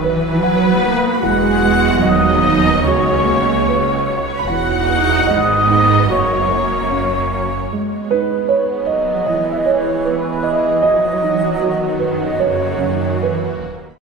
Música